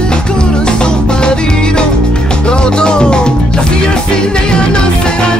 el corazón parido roto. La silla al fin de ya no serán.